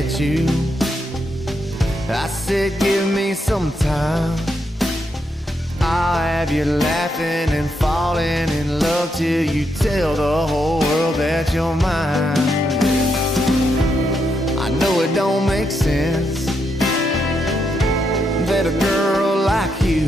at you. I said, give me some time. I'll have you laughing and falling in love till you tell the whole world that you're mine. I know it don't make sense that a girl like you,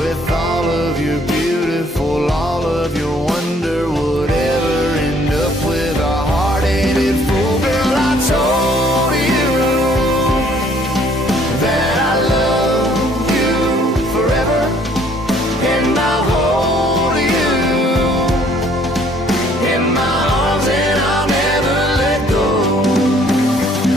with all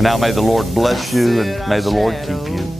And now may the Lord bless you and may the Lord keep you.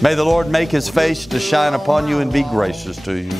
May the Lord make his face to shine upon you and be gracious to you.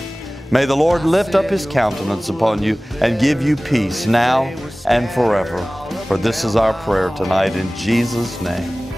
May the Lord lift up his countenance upon you and give you peace now and forever. For this is our prayer tonight in Jesus' name.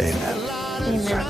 Amen. Amen.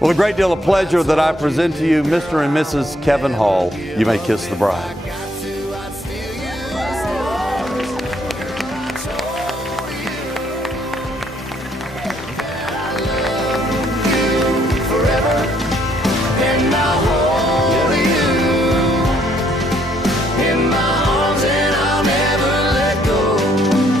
Well, a great deal of pleasure that I present to you, Mr. and Mrs. Kevin Hall. You may kiss the bride.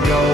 go